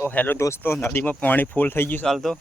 તો હેલો દોસ્તો, નદીમાં પાણી ફૂલ થઈ ગયું ચાલ તો.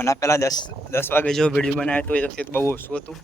એના પહેલાં દસ દસ વાગે જો વીડિયો બનાવ્યો તો એ વખતે બહુ ઓછું હતું.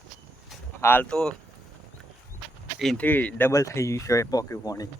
હાલ તો એનાથી ડબલ થઈ ગયું છે પોક્યું પાણી.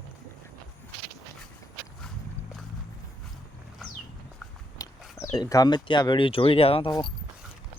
ગમે ત્યાં વીડિયો જોઈ રહ્યા તો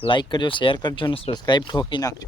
લાઈક કરજો શેર કરજો અને સબસ્ક્રાઈબ ઠોકી નાખજો.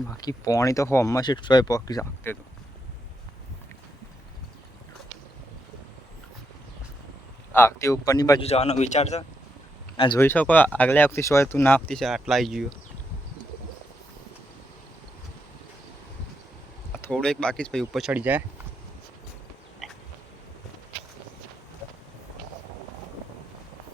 બાકી પાણી તો હોમમાં છે, સોય પોકી શકતે તો. આગતી ઉપરની બાજુ જવાનો વિચાર છે? આ જોઈ શકો, આગલે વખતે સોય તું ના આપતી છે, આટલા આવી ગયું. થોડું એક બાકી છે, ભાઈ, ઉપર ચડી જાય.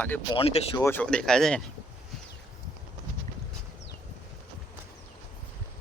બાકી પાણી તો શો શો દેખાય છે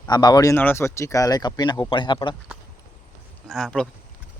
આ બાવળીઓ નળસ વચ્ચે કાલે કપી નાખવું પડે આપણે આ આપણો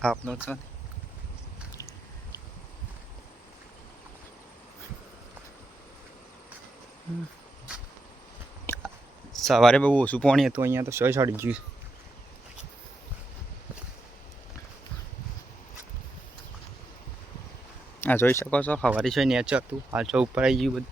આપણો છે. સવારે બહુ ઓછું પાણી હતું, અહીંયા તો સોય ચડી ગયું. આ જોઈ શકો છો સવારે છે નીચે હતું હાલ છો ઉપર આવી ગયું બધું.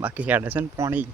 બાકી હેડે છે ને પાણી.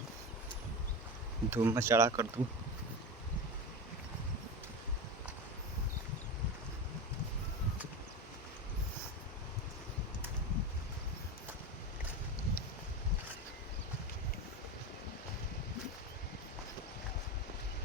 ધૂમમાં ચડા કરતું.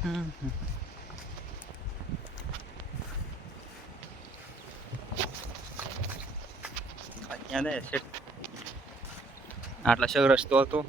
અહીંયા ને આટલા શક રસ્તો હતો.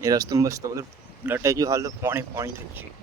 એ રસ્તો મસ્ત બધું લટાઈ ગયું. હાલ તો પાણી પાણી થઈ ગયું.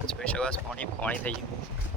પછી છો પાણી પાણી થઈ ગયું.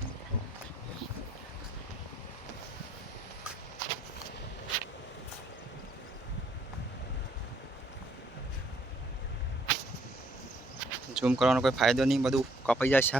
ઝૂમ કરવાનો કોઈ ફાયદો નહીં બધું કપાઈ જાય છે.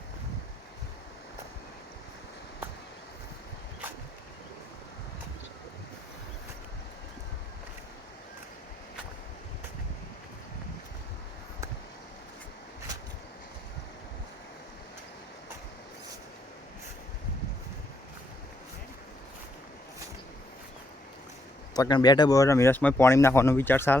પકડ બેઠા બોર મિરસમાં પાણી નાખવાનો વિચાર સાલ.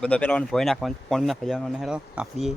બધા પેલા ભોય નાખવાનું, પાણી નાખી જવાનું હેલો આપીએ